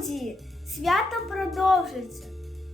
Друзі, свято продовжується.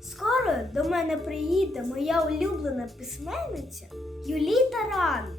Скоро до мене приїде моя улюблена письменниця Юліта Ран.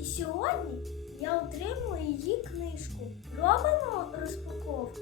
І сьогодні я отримую її книжку. Робимо розпаковку.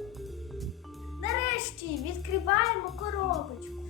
Нарешті відкриваємо коробочку.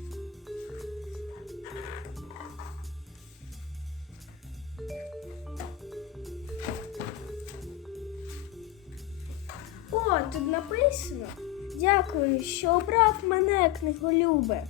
О, тут написано. Дякую, що обрав мене, книголюбе.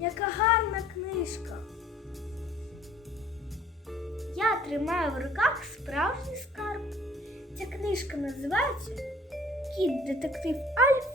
Яка гарна книжка. Я тримаю в руках справжній скарб. Ця книжка називається Кіт детектив Альф.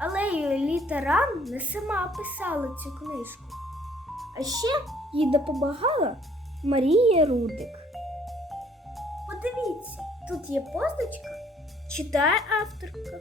Але Літа Ран не сама писала цю книжку. А ще їй допомагала Марія Рудик. Подивіться, тут є позначка, читає авторка.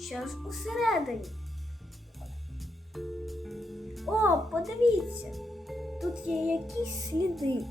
Що ж усередині? О, подивіться, тут є якісь сліди.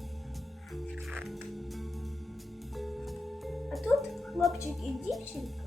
А тут хлопчик і дівчинка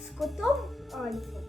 з котом Альфа.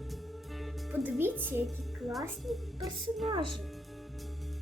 Подивіться, які класні персонажі.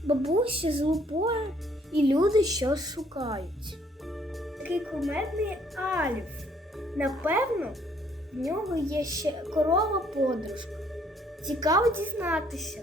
Бабуся з лупою і люди щось шукають. Такий кумедний Альф. Напевно, в нього є ще корова подружка. Цікаво дізнатися.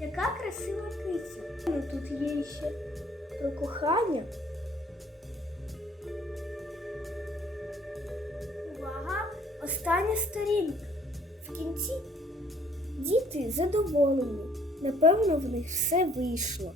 Яка красива киця. Ну, тут є ще про кохання. Увага! Остання сторінка. В кінці діти задоволені. Напевно, в них все вийшло.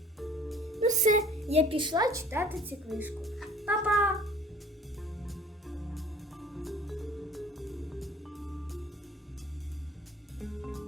Ну все, я пішла читати цю книжку. you